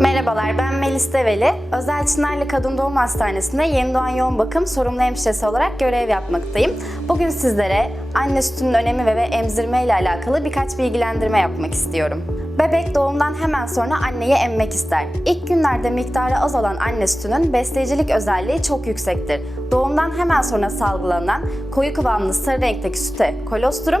Merhabalar, ben Melis Develi. Özel Çınarlı Kadın Doğum Hastanesi'nde yeni doğan yoğun bakım sorumlu hemşiresi olarak görev yapmaktayım. Bugün sizlere anne sütünün önemi ve emzirme ile alakalı birkaç bilgilendirme yapmak istiyorum. Bebek doğumdan hemen sonra anneyi emmek ister. İlk günlerde miktarı az olan anne sütünün besleyicilik özelliği çok yüksektir. Doğumdan hemen sonra salgılanan koyu kıvamlı sarı renkteki süte kolostrum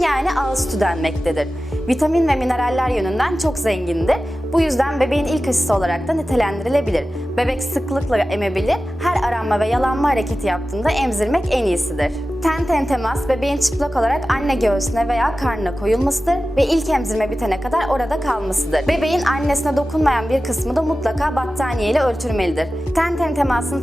yani ağız sütü denmektedir. Vitamin ve mineraller yönünden çok zengindir. Bu yüzden bebeğin ilk aşısı olarak da nitelendirilebilir. Bebek sıklıkla emebilir, her aranma ve yalanma hareketi yaptığında emzirmek en iyisidir. Ten ten temas bebeğin çıplak olarak anne göğsüne veya karnına koyulmasıdır ve ilk emzirme bitene kadar orada kalmasıdır. Bebeğin annesine dokunmayan bir kısmı da mutlaka battaniye ile örtülmelidir. Ten ten temasın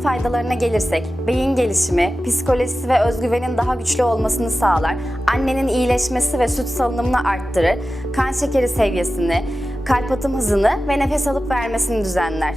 faydalarına gelirsek, beyin gelişimi, psikolojisi ve özgüvenin daha güçlü olmasını sağlar, annenin iyileşmesi ve süt salınımını arttırır, kan şekeri seviyesini, kalp atım hızını ve nefes alıp vermesini düzenler.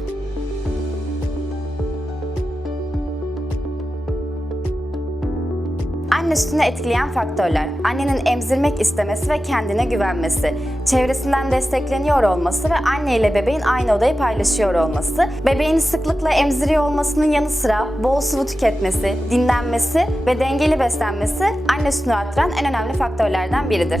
Anne sütünü etkileyen faktörler, annenin emzirmek istemesi ve kendine güvenmesi, çevresinden destekleniyor olması ve anne ile bebeğin aynı odayı paylaşıyor olması, bebeğini sıklıkla emziriyor olmasının yanı sıra bol sıvı tüketmesi, dinlenmesi ve dengeli beslenmesi anne sütünü arttıran en önemli faktörlerden biridir.